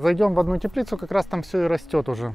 Зайдем в одну теплицу, как раз там все и растет уже.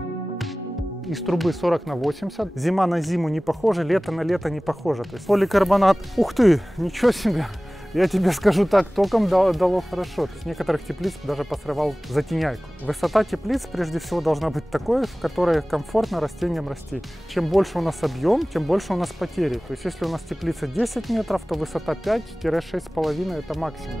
Из трубы 40 на 80. Зима на зиму не похожа, лето на лето не похоже. То есть поликарбонат, ух ты, ничего себе. Я тебе скажу так, током дало, дало хорошо. С некоторых теплиц даже посрывал затеняйку. Высота теплиц прежде всего должна быть такой, в которой комфортно растениям расти. Чем больше у нас объем, тем больше у нас потери. То есть если у нас теплица 10 метров, то высота 5-6,5 это максимум.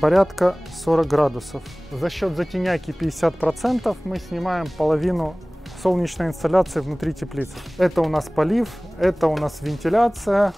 Порядка 40 градусов. За счет затеняйки 50% мы снимаем половину солнечной инсталляции внутри теплицы. Это у нас полив, это у нас вентиляция,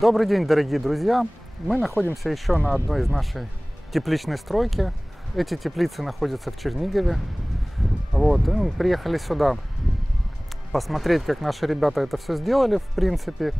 Добрый день, дорогие друзья! Мы находимся еще на одной из нашей тепличной стройки. Эти теплицы находятся в Чернигове. Вот, и мы приехали сюда посмотреть, как наши ребята это все сделали, в принципе.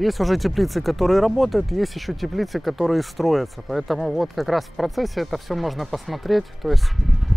Есть уже теплицы, которые работают, есть еще теплицы, которые строятся. Поэтому вот как раз в процессе это все можно посмотреть. То есть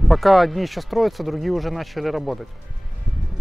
пока одни еще строятся, другие уже начали работать.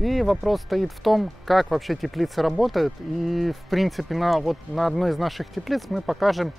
И вопрос стоит в том, как вообще теплицы работают. И в принципе на, вот, на одной из наших теплиц мы покажем,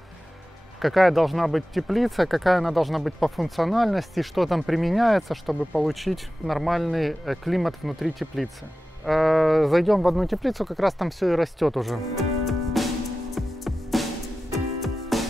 какая должна быть теплица, какая она должна быть по функциональности, что там применяется, чтобы получить нормальный э, климат внутри теплицы. Э, зайдем в одну теплицу, как раз там все и растет уже.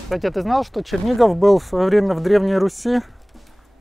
Кстати, ты знал, что Чернигов был в свое время в Древней Руси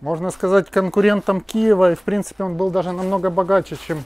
можно сказать, конкурентом Киева. И, в принципе, он был даже намного богаче, чем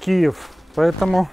Киев. Поэтому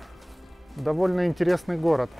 довольно интересный город.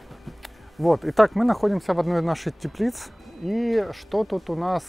Вот, итак, мы находимся в одной из наших теплиц. И что тут у нас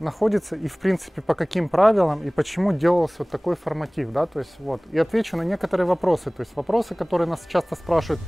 находится и, в принципе, по каким правилам и почему делался вот такой форматив, да, то есть вот. И отвечу на некоторые вопросы, то есть вопросы, которые нас часто спрашивают,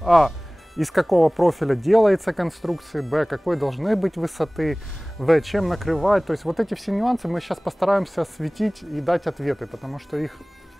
а, из какого профиля делается конструкция, б, какой должны быть высоты, в, чем накрывать. То есть вот эти все нюансы мы сейчас постараемся осветить и дать ответы, потому что их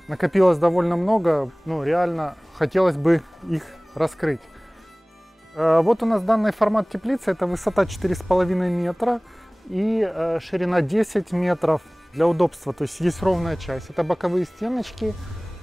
накопилось довольно много, ну реально хотелось бы их раскрыть. Э, вот у нас данный формат теплицы, это высота 4,5 метра и э, ширина 10 метров для удобства, то есть есть ровная часть. Это боковые стеночки,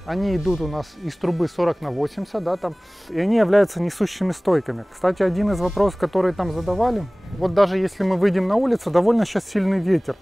они идут у нас из трубы 40 на 80, да, там, и они являются несущими стойками. Кстати, один из вопросов, который там задавали, вот даже если мы выйдем на улицу, довольно сейчас сильный ветер.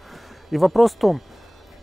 И вопрос в том,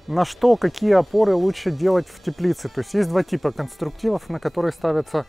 на что, какие опоры лучше делать в теплице. То есть есть два типа конструктивов, на которые ставятся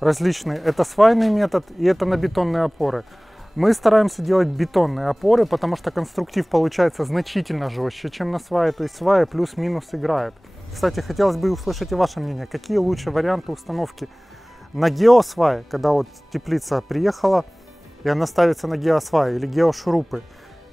различные. Это свайный метод и это на бетонные опоры. Мы стараемся делать бетонные опоры, потому что конструктив получается значительно жестче, чем на свае. То есть свая плюс-минус играет. Кстати, хотелось бы услышать и ваше мнение. Какие лучше варианты установки на геосвай, когда вот теплица приехала, и она ставится на геосвай или геошурупы,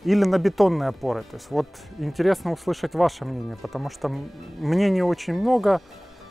или на бетонные опоры. То есть вот интересно услышать ваше мнение, потому что мнений очень много,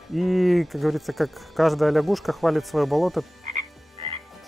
и, как говорится, как каждая лягушка хвалит свое болото.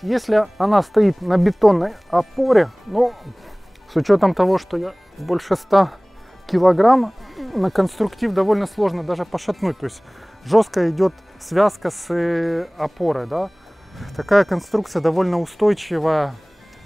Если она стоит на бетонной опоре, ну, с учетом того, что я больше 100 килограмм, на конструктив довольно сложно даже пошатнуть. То есть жестко идет связка с э, опорой. Да? Такая конструкция довольно устойчивая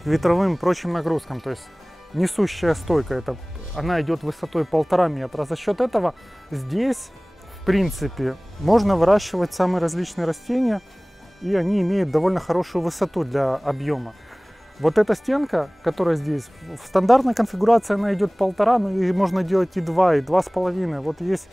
к ветровым и прочим нагрузкам. То есть несущая стойка, это, она идет высотой полтора метра. За счет этого здесь, в принципе, можно выращивать самые различные растения, и они имеют довольно хорошую высоту для объема. Вот эта стенка, которая здесь, в стандартной конфигурации она идет полтора, но и можно делать и два, и два с половиной. Вот есть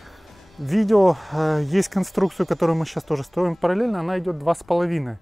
видео, э, есть конструкцию, которую мы сейчас тоже строим параллельно, она идет два с половиной.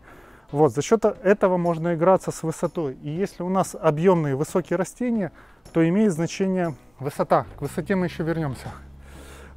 Вот, за счет этого можно играться с высотой. И если у нас объемные высокие растения, то имеет значение высота. К высоте мы еще вернемся.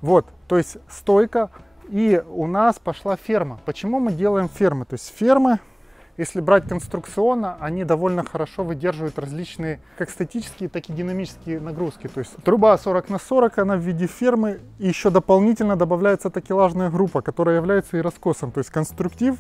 Вот, то есть стойка. И у нас пошла ферма. Почему мы делаем фермы? То есть фермы если брать конструкционно, они довольно хорошо выдерживают различные как статические, так и динамические нагрузки. То есть труба 40 на 40, она в виде фермы, и еще дополнительно добавляется такелажная группа, которая является и раскосом. То есть конструктив,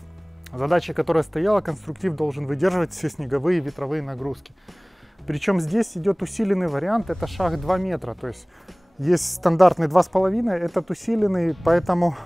задача, которая стояла, конструктив должен выдерживать все снеговые и ветровые нагрузки. Причем здесь идет усиленный вариант, это шаг 2 метра, то есть есть стандартный 2,5, этот усиленный, поэтому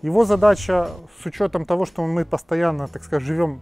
его задача, с учетом того, что мы постоянно, так сказать, живем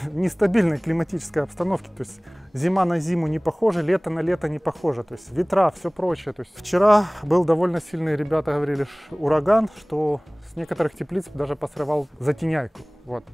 нестабильной климатической обстановке. То есть зима на зиму не похожа, лето на лето не похоже. То есть ветра, все прочее. То есть вчера был довольно сильный, ребята говорили, ураган, что с некоторых теплиц даже посрывал затеняйку. Вот.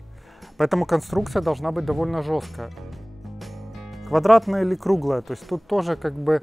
Поэтому конструкция должна быть довольно жесткая. квадратная или круглая. То есть тут тоже как бы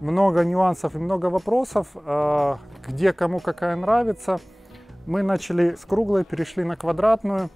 много нюансов и много вопросов, э, где кому какая нравится. Мы начали с круглой, перешли на квадратную,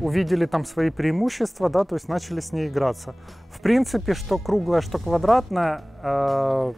увидели там свои преимущества, да, то есть начали с ней играться. В принципе, что круглая, что квадратная, э,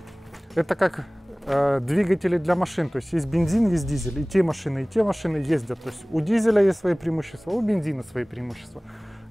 это как э, двигатели для машин. То есть есть бензин, есть дизель. И те машины, и те машины ездят. То есть у дизеля есть свои преимущества, у бензина свои преимущества.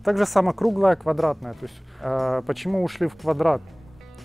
Также само круглая, квадратная. То есть э, почему ушли в квадрат?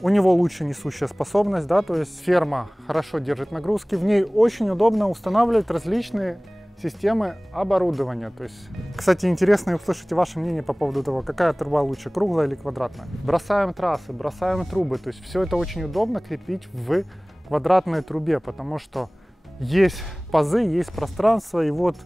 У него лучше несущая способность, да, то есть ферма хорошо держит нагрузки. В ней очень удобно устанавливать различные системы оборудования. То есть, кстати, интересно услышать ваше мнение по поводу того, какая труба лучше, круглая или квадратная. Бросаем трассы, бросаем трубы. То есть все это очень удобно крепить в квадратной трубе, потому что есть пазы, есть пространство, и вот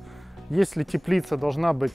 если теплица должна быть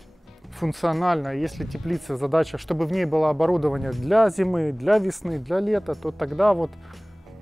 функциональна, если теплица задача, чтобы в ней было оборудование для зимы, для весны, для лета, то тогда вот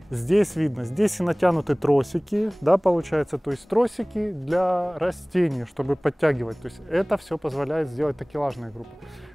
здесь видно, здесь и натянуты тросики, да, получается, то есть тросики для растений, чтобы подтягивать, то есть это все позволяет сделать такелажные группы.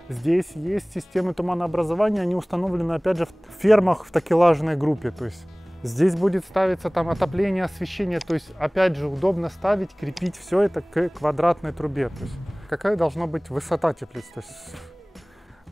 Здесь есть системы туманообразования, они установлены, опять же, в фермах в такелажной группе, то есть Здесь будет ставиться там отопление, освещение, то есть опять же удобно ставить, крепить все это к квадратной трубе. То есть какая должна быть высота теплиц? То есть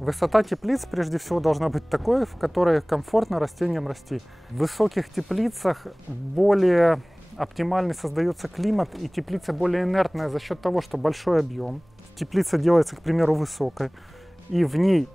высота теплиц прежде всего должна быть такой, в которой комфортно растениям расти. В высоких теплицах более оптимальный создается климат и теплица более инертная за счет того, что большой объем. Теплица делается, к примеру, высокой и в ней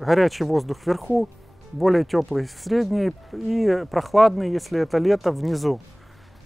горячий воздух вверху, более теплый средний и прохладный, если это лето, внизу.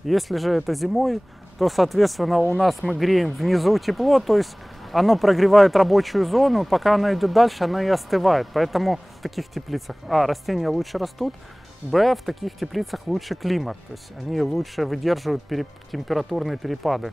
Если же это зимой, то, соответственно, у нас мы греем внизу тепло, то есть оно прогревает рабочую зону, пока она идет дальше, она и остывает. Поэтому в таких теплицах, а, растения лучше растут, б, в таких теплицах лучше климат, то есть они лучше выдерживают переп температурные перепады,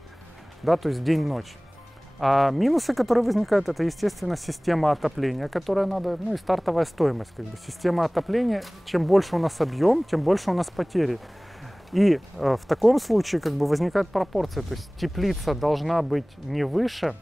да, то есть день-ночь. А минусы, которые возникают, это, естественно, система отопления, которая надо, ну и стартовая стоимость. Как бы. Система отопления, чем больше у нас объем, тем больше у нас потери. И э, в таком случае как бы возникает пропорция, то есть теплица должна быть не выше,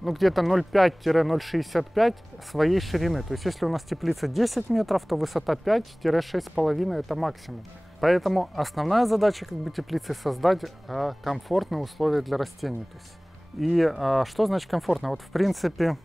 ну где-то 0,5-0,65 своей ширины. То есть если у нас теплица 10 метров, то высота 5-6,5 это максимум. Поэтому основная задача как бы теплицы создать а, комфортные условия для растений. То есть. И а, что значит комфортно? Вот в принципе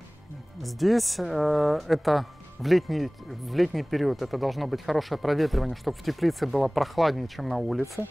здесь а, это в летний, в летний период это должно быть хорошее проветривание, чтобы в теплице было прохладнее, чем на улице.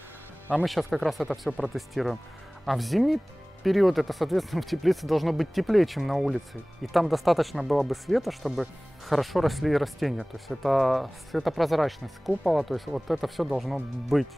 А мы сейчас как раз это все протестируем. А в зимний период это, соответственно, в теплице должно быть теплее, чем на улице. И там достаточно было бы света, чтобы хорошо росли растения. То есть это светопрозрачность купола, то есть вот это все должно быть.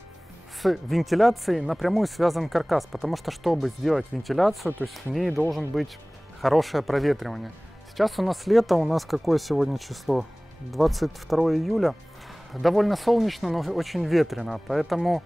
С вентиляцией напрямую связан каркас, потому что чтобы сделать вентиляцию, то есть в ней должен быть хорошее проветривание. Сейчас у нас лето, у нас какое сегодня число? 22 июля. Довольно солнечно, но очень ветрено, поэтому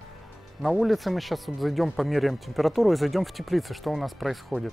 на улице мы сейчас вот зайдем, померяем температуру и зайдем в теплицы, что у нас происходит.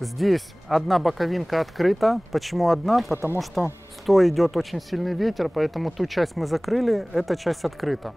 Здесь одна боковинка открыта. Почему одна? Потому что сто идет очень сильный ветер, поэтому ту часть мы закрыли, эта часть открыта.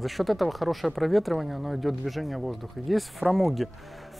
За счет этого хорошее проветривание, оно идет движение воздуха. Есть фрамуги.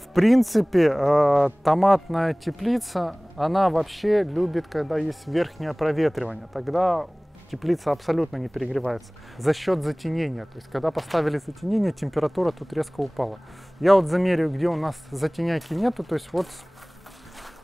В принципе, э, томатная теплица, она вообще любит, когда есть верхнее проветривание. Тогда теплица абсолютно не перегревается за счет затенения. То есть, когда поставили затенение, температура тут резко упала. Я вот замерю, где у нас затеняйки нету. То есть, вот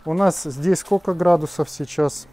у нас здесь сколько градусов сейчас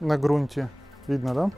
на грунте? Видно, да?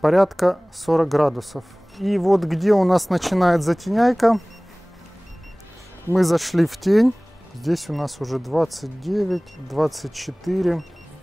Порядка 40 градусов. И вот где у нас начинает затеняйка, мы зашли в тень. Здесь у нас уже 29, 24.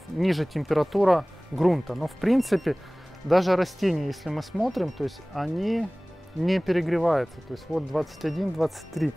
Ниже температура грунта. Но в принципе даже растения, если мы смотрим, то есть они не перегреваются. То есть вот 21-23.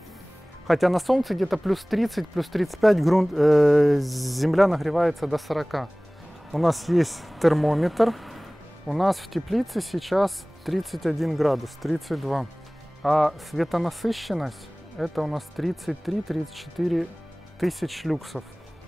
Хотя на солнце где-то плюс 30, плюс 35 грунт, э, земля нагревается до 40. У нас есть термометр. У нас в теплице сейчас 31 градус, 32. А светонасыщенность это у нас 33-34 тысяч люксов.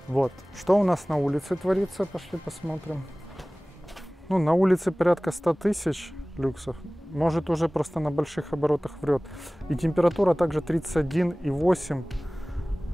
Вот. Что у нас на улице творится? Пошли посмотрим. Ну, на улице порядка 100 тысяч люксов. Может, уже просто на больших оборотах врет. И температура также 31,8.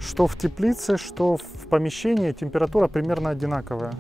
Что в теплице, что в помещении температура примерно одинаковая.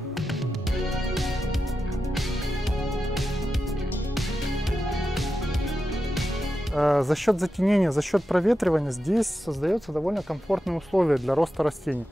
Э, за счет затенения, за счет проветривания здесь создаются довольно комфортные условия для роста растений.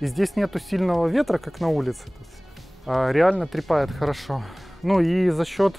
И здесь нету сильного ветра, как на улице. А реально трепает хорошо. Ну и за счет,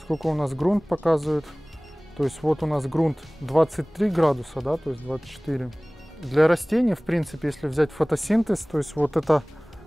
сколько у нас грунт показывает. То есть вот у нас грунт 23 градуса, да, то есть 24. Для растений, в принципе, если взять фотосинтез, то есть вот это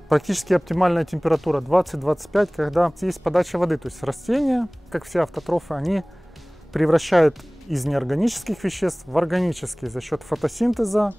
практически оптимальная температура 20-25, когда есть подача воды. То есть растения, как все автотрофы, они превращают из неорганических веществ в органические за счет фотосинтеза,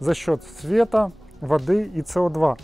за счет света, воды и СО2.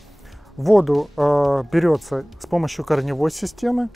Воду э, берется с помощью корневой системы,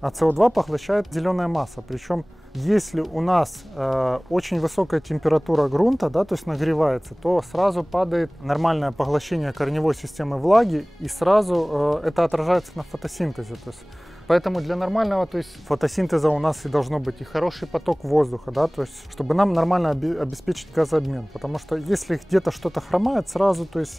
а СО2 поглощает зеленая масса. Причем если у нас э, очень высокая температура грунта, да, то есть нагревается, то сразу падает нормальное поглощение корневой системы влаги, и сразу э, это отражается на фотосинтезе. То есть, поэтому для нормального то есть, фотосинтеза у нас и должно быть и хороший поток воздуха, да, то есть, чтобы нам нормально обеспечить газообмен. Потому что если где-то что-то хромает, сразу, то есть,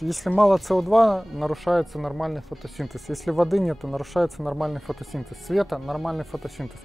если мало СО2, нарушается нормальный фотосинтез. Если воды нет, то нарушается нормальный фотосинтез. Света, нормальный фотосинтез.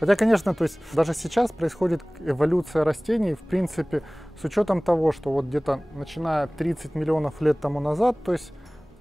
Хотя, конечно, то есть даже сейчас происходит эволюция растений, в принципе, с учетом того, что вот где-то начиная 30 миллионов лет тому назад, то есть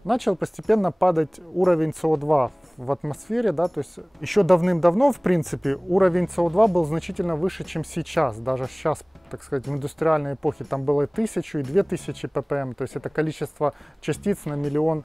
начал постепенно падать уровень СО2 в атмосфере, да, то есть еще давным-давно, в принципе, уровень СО2 был значительно выше, чем сейчас, даже сейчас, так сказать, в индустриальной эпохе там было и тысячу, и две тысячи ppm, то есть это количество частиц на миллион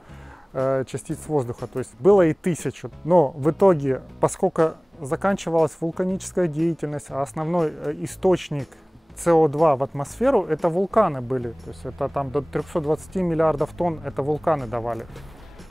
э, частиц воздуха, то есть было и тысячу, но в итоге, поскольку заканчивалась вулканическая деятельность, а основной э, источник СО2 в атмосферу это вулканы были. То есть это там до 320 миллиардов тонн это вулканы давали.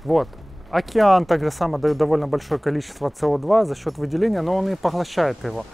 Вот. Океан также само дает довольно большое количество СО2 за счет выделения, но он и поглощает его.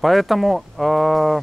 Поэтому э,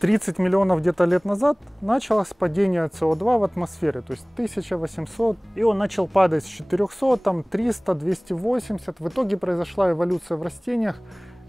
30 миллионов где-то лет назад началось падение СО2 в атмосфере, то есть 1800, и он начал падать с 400, там 300, 280. В итоге произошла эволюция в растениях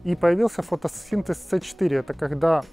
и появился фотосинтез С4. Это когда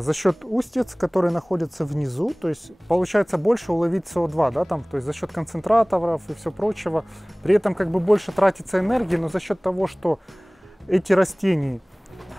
за счет устиц, которые находятся внизу, то есть получается больше уловить СО2, да, там, то есть за счет концентраторов и все прочего. При этом как бы больше тратится энергии, но за счет того, что эти растения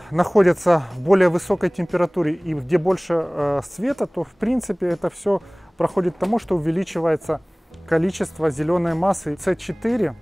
находятся в более высокой температуре и где больше э, света, то в принципе это все проходит тому, что увеличивается количество зеленой массы С4.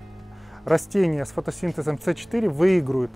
Растения с фотосинтезом С4 выигрывают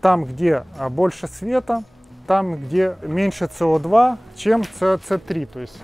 там, где э, больше света, там, где меньше СО2, чем С3. То есть,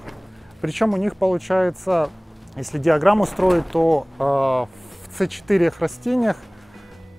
причем у них получается, если диаграмму строить, то э, в С4 растениях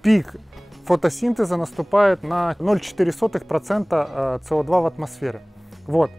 пик фотосинтеза наступает на 0,04% СО2 э, в атмосфере. Вот.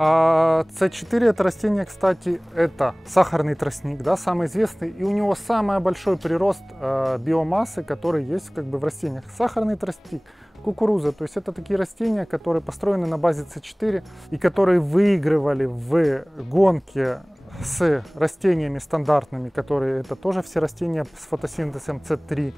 А С4 это растение, кстати, это сахарный тростник, да, самый известный, и у него самый большой прирост э, биомассы, который есть как бы в растениях. Сахарный тростник, кукуруза, то есть это такие растения, которые построены на базе С4 и которые выигрывали в гонке с растениями стандартными, которые это тоже все растения с фотосинтезом С3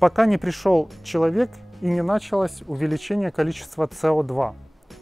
пока не пришел человек и не началось увеличение количества СО2.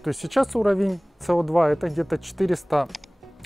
То есть сейчас уровень СО2 это где-то 400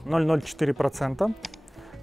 0,04%.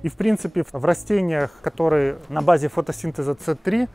И в принципе в растениях, которые на базе фотосинтеза С3,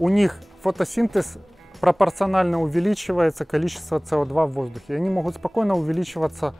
у них фотосинтез пропорционально увеличивается количество СО2 в воздухе. Они могут спокойно увеличиваться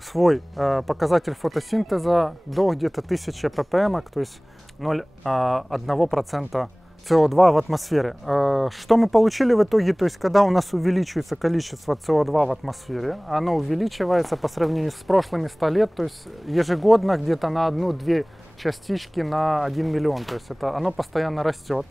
свой э, показатель фотосинтеза до где-то 1000 ppm, то есть 0,1% СО2 в атмосфере. Э, что мы получили в итоге? То есть, когда у нас увеличивается количество СО2 в атмосфере, оно увеличивается по сравнению с прошлыми 100 лет, то есть ежегодно где-то на одну-две частички на 1 миллион. То есть это оно постоянно растет.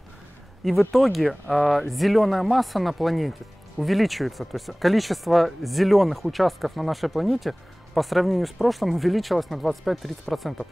И в итоге э, зеленая масса на планете увеличивается. То есть количество зеленых участков на нашей планете по сравнению с прошлым увеличилось на 25-30%.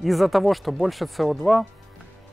Из-за того, что больше СО2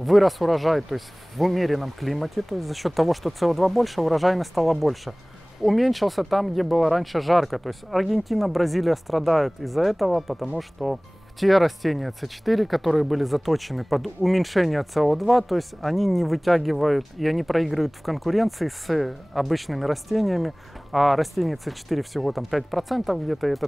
вырос урожай, то есть в умеренном климате, то есть за счет того, что СО2 больше, урожайность стала больше. Уменьшился там, где было раньше жарко, то есть Аргентина, Бразилия страдают из-за этого, потому что те растения С4, которые были заточены под уменьшение СО2, то есть они не вытягивают и они проигрывают в конкуренции с обычными растениями, а растения С4 всего там 5% где-то, это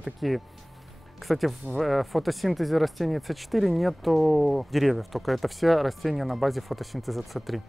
такие кстати, в э, фотосинтезе растений С4 нету деревьев, только это все растения на базе фотосинтеза С3.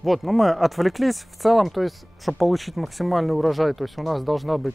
Вот, но мы отвлеклись в целом, то есть, чтобы получить максимальный урожай, то есть у нас должна быть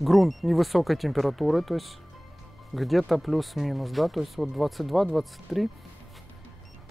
грунт невысокой температуры, то есть где-то плюс-минус, да, то есть вот 22-23.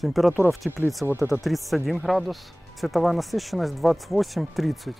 Температура в теплице вот это 31 градус, цветовая насыщенность 28-30.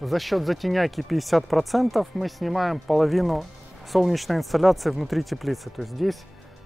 За счет затеняйки 50% мы снимаем половину солнечной инсталляции внутри теплицы. То есть здесь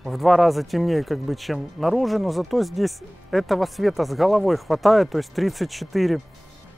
в два раза темнее, как бы, чем наружу, но зато здесь этого света с головой хватает. То есть 34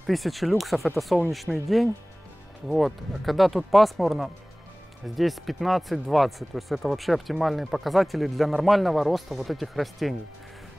тысячи люксов это солнечный день. Вот. А когда тут пасмурно, здесь 15-20. То есть это вообще оптимальные показатели для нормального роста вот этих растений.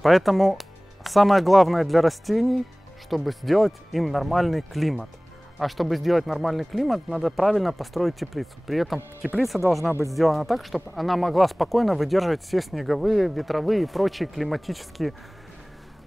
Поэтому самое главное для растений, чтобы сделать им нормальный климат – а чтобы сделать нормальный климат, надо правильно построить теплицу. При этом теплица должна быть сделана так, чтобы она могла спокойно выдерживать все снеговые, ветровые и прочие климатические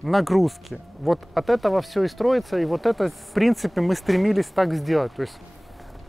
нагрузки. Вот от этого все и строится, и вот это, в принципе, мы стремились так сделать. То есть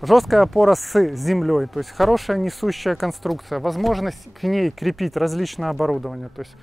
жесткая опора с землей, то есть хорошая несущая конструкция, возможность к ней крепить различное оборудование. То есть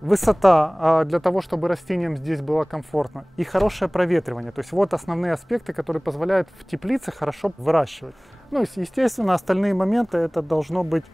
высота а, для того, чтобы растениям здесь было комфортно, и хорошее проветривание. То есть вот основные аспекты, которые позволяют в теплице хорошо выращивать. Ну, естественно, остальные моменты это должно быть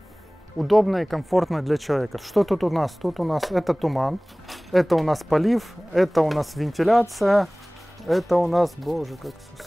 удобно и комфортно для человека. Что тут у нас? Тут у нас это туман, это у нас полив, это у нас вентиляция, это у нас, боже, как все,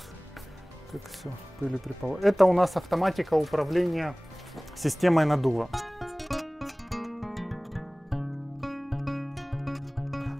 как все пыли припало. Это у нас автоматика управления системой надува.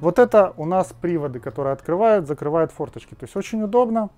Вот это у нас приводы, которые открывают, закрывают форточки. То есть очень удобно,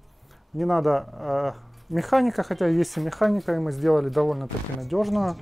не надо э, механика, хотя есть и механика, и мы сделали довольно-таки надежную.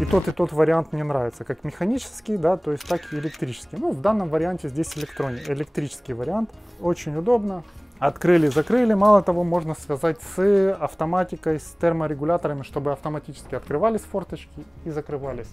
И тот, и тот вариант мне нравится, как механический, да, то есть так и электрический. Ну, в данном варианте здесь электроник, электрический вариант. Очень удобно, Открыли, закрыли. Мало того, можно связать с автоматикой, с терморегуляторами, чтобы автоматически открывались форточки и закрывались.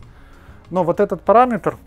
Но вот этот параметр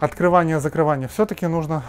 открывания-закрывания все-таки нужно,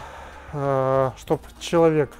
э, чтобы человек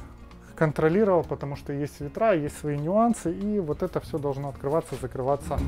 контролировал, потому что есть ветра, есть свои нюансы, и вот это все должно открываться, закрываться.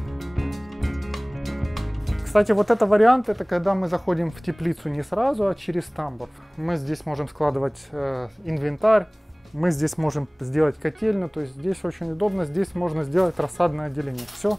Кстати, вот это вариант, это когда мы заходим в теплицу не сразу, а через тамбур. Мы здесь можем складывать э, инвентарь, мы здесь можем сделать котельную, то есть здесь очень удобно, здесь можно сделать рассадное отделение. Все,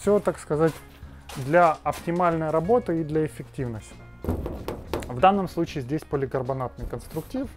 все, так сказать, для оптимальной работы и для эффективности. В данном случае здесь поликарбонатный конструктив.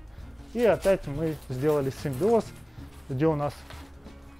И опять мы сделали симбиоз, где у нас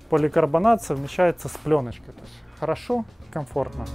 поликарбонат совмещается с пленочкой. То есть хорошо, комфортно.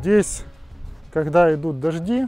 Здесь, когда идут дожди,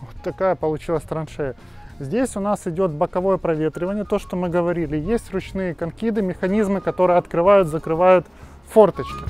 вот такая получилась траншея. Здесь у нас идет боковое проветривание, то, что мы говорили. Есть ручные конкиды, механизмы, которые открывают, закрывают форточки.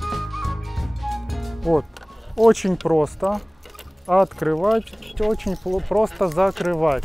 Вот, очень просто открывать, очень просто закрывать.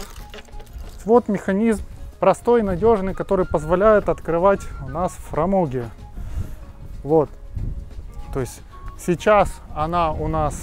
Вот механизм простой, надежный, который позволяет открывать у нас фрамуги. Вот, то есть сейчас она у нас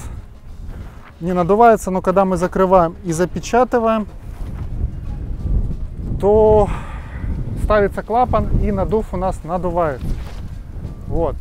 не надувается, но когда мы закрываем и запечатываем, то ставится клапан и надув у нас надувается. Вот.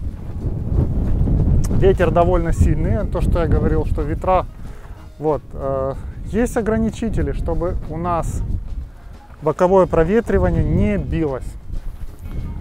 Ветер довольно сильный, то, что я говорил, что ветра. Вот. Э, есть ограничители, чтобы у нас боковое проветривание не билось.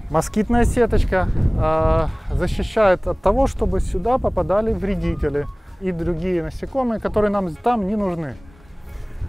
Москитная сеточка э, защищает от того, чтобы сюда попадали вредители – и другие насекомые, которые нам там не нужны.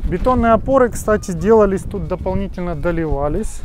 Бетонные опоры, кстати, делались тут дополнительно, доливались.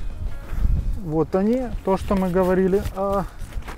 Вот они, то, что мы говорили, а,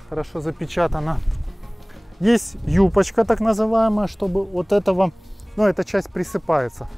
хорошо запечатано. Есть юбочка так называемая, чтобы вот этого, ну эта часть присыпается.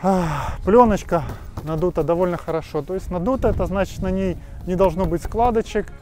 А, пленочка надута довольно хорошо. То есть надута, это значит на ней не должно быть складочек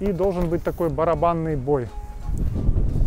и должен быть такой барабанный бой.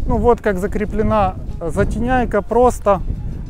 Ну вот как закреплена затеняйка просто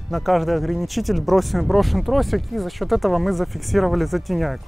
на каждый ограничитель бросен, брошен тросик и за счет этого мы зафиксировали затеняйку.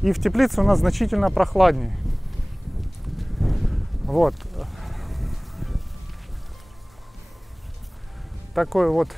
И в теплице у нас значительно прохладнее. Вот. Такой вот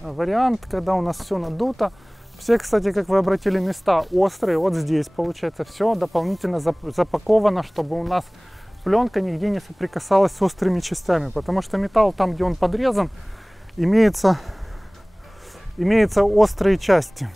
вариант, когда у нас все надуто, Все, кстати, как вы обратили, места острые. Вот здесь, получается, все дополнительно зап- запаковано, чтобы у нас пленка нигде не соприкасалась с острыми частями. Потому что металл, там, где он подрезан, имеется, имеются острые части.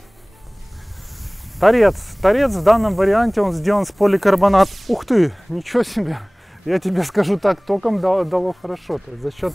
Торец. Торец в данном варианте он сделан с поликарбонат. Ух ты, ничего себе. Я тебе скажу так, током дало, дало хорошо. То есть за счет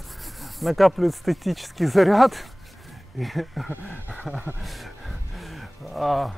накапливает статический заряд. А,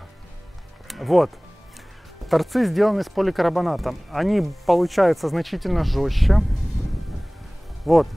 вот. Торцы сделаны из поликарбоната. Они получаются значительно жестче. Вот.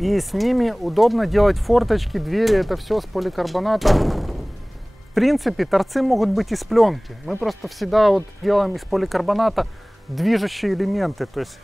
И с ними удобно делать форточки, двери, это все с поликарбоната. В принципе, торцы могут быть из пленки. Мы просто всегда вот делаем из поликарбоната движущие элементы. То есть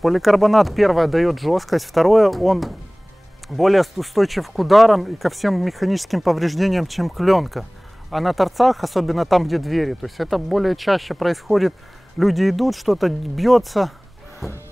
поликарбонат первое дает жесткость, второе он более устойчив к ударам и ко всем механическим повреждениям, чем кленка. А на торцах, особенно там, где двери, то есть это более чаще происходит, люди идут, что-то бьется,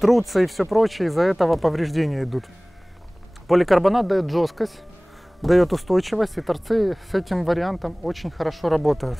трутся и все прочее, из-за этого повреждения идут. Поликарбонат дает жесткость, дает устойчивость, и торцы с этим вариантом очень хорошо работают.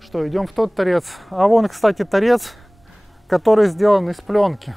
Что, идем в тот торец. А вон, кстати, торец, который сделан из пленки.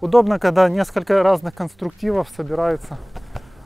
Удобно, когда несколько разных конструктивов собираются.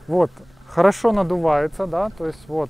Вот, хорошо надувается, да, то есть вот.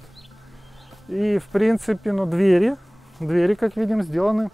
И, в принципе, ну, двери, двери, как видим, сделаны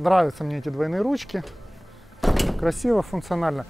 Нравятся мне эти двойные ручки. Красиво, функционально.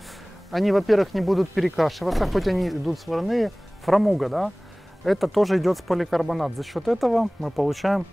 Они, во-первых, не будут перекашиваться, хоть они идут сварные. Фрамуга, да, это тоже идет с поликарбонат. За счет этого мы получаем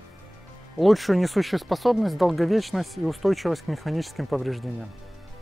лучшую несущую способность, долговечность и устойчивость к механическим повреждениям.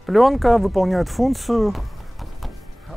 Пленка выполняет функцию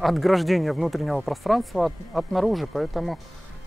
отграждения внутреннего пространства от, от наружи, поэтому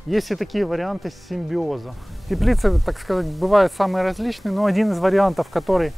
есть и такие варианты симбиоза. Теплицы, так сказать, бывают самые различные, но один из вариантов, который,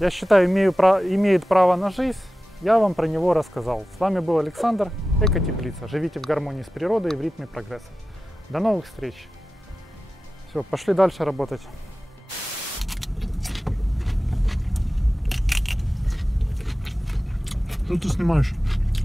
я считаю, имею, имеет право на жизнь, я вам про него рассказал. С вами был Александр, Экотеплица. Живите в гармонии с природой и в ритме прогресса. До новых встреч. Все, пошли дальше работать. Что ты снимаешь?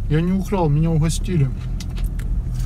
Я не украл, меня угостили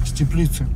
с теплицы.